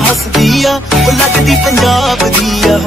ਨਾਲ ਹੱਸਦੀ ਆ, ਉਹ ਲੱਗਦੀ ਪੰਜਾਬ ਦੀ ਆ।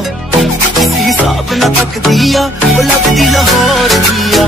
ਜਿਸ ਹਿਸਾਬ ਨਾਲ ਤੱਕਦੀ ਆ, ਉਹ ਲੱਗਦੀ ਲਾਹੌਰ ਦੀ ਆ।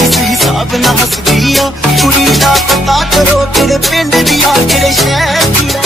ਜਿਸ ਹਿਸਾਬ ਨਾਲ ਹੱਸਦੀ ਆ, ਕੁੜੀ ਦਾ ਪਤਾ ਕਰੋ ਕਿਹੜੇ ਪਿੰਡ ਦੀ ਆ ਕਿਹੜੇ ਸ਼ਹਿਰ ਦੀ ਆ।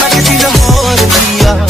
ਲੱਗਦੀ ਲਾਹੌਰ ਦੀ ਆ।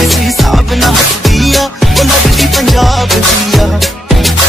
ਜਿਸ ਹਿਸਾਬ ਨਾਲ ਹੱਸਦੀ ਆ, ਉਹ ਲੱਗਦੀ ਪੰਜਾਬ ਦੀ ਆ।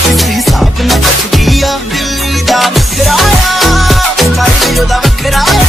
ਜਿਸ ਹਿਸਾਬ ਨਾਲ ਤੱਕਦੀ ਆ, ਦਿੱਲੀ ਦਾ ਨਖਰਾਇਆ ਸਟਾਈਲ ਉਹਦਾ ਵੱਖਰਾਇਆ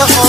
ਉਹ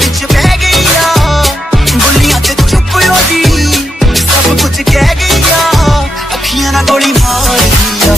ਵਿੱਚ ਬਹਿ ਗਿਆ ਬੁੱਲੀਆਂ ਤੇ ਚੁੱਪ ਉਹਦੀ ਸਭ ਕੁਝ ਕਹਿ ਗਈਆ ਅੱਖੀਆਂ ਨਾਲ ਗੋਲੀ ਮਾਰਦੀ ਆ।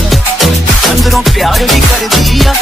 ਅੰਦਰੋਂ ਪਿਆਰ ਵੀ ਕਰਦੀ ਆ।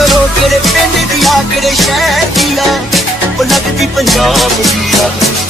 ਕਰੋ ਕਿਹੜੇ ਪਿੰਡ ਦੀ ਆ ਕਿਹੜੇ ਸ਼ਹਿਰ ਦੀ ਆ। ਉਹ ਲੱਗਦੀ ਪੰਜਾਬ ਦੀ ਆ ਦੀ ਆ।